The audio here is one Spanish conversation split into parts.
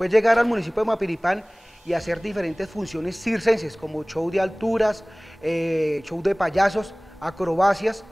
fue llegar al municipio de Mapiripán y hacer diferentes funciones circenses, como show de alturas, eh, show de payasos, acrobacias.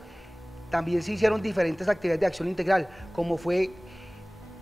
También se hicieron diferentes actividades de acción integral, como fue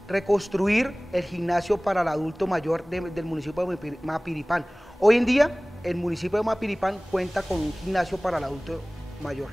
reconstruir el gimnasio para el adulto mayor del municipio de Mapiripán. Hoy en día, el municipio de Mapiripán cuenta con un gimnasio para el adulto mayor.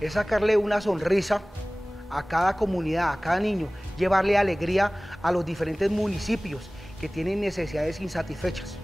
Es sacarle una sonrisa a cada comunidad, a cada niño, llevarle alegría a los diferentes municipios que tienen necesidades insatisfechas.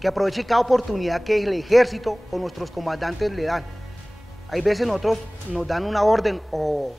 Que aproveche cada oportunidad que el ejército o nuestros comandantes le dan. Hay veces nosotros nos dan una orden o,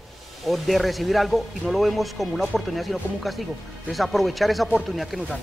o de recibir algo y no lo vemos como una oportunidad, sino como un castigo. Entonces aprovechar esa oportunidad que nos dan.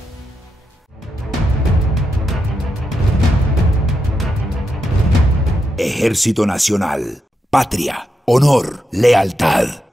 Ejército Nacional. Patria, honor, lealtad.